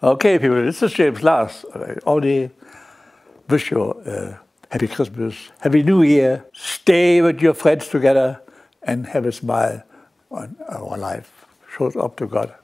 Okay, people, this is James Last. Only wish you a happy Christmas, happy New Year. Stay with your friends together and have a smile on our life. Show up to God.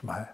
Smile.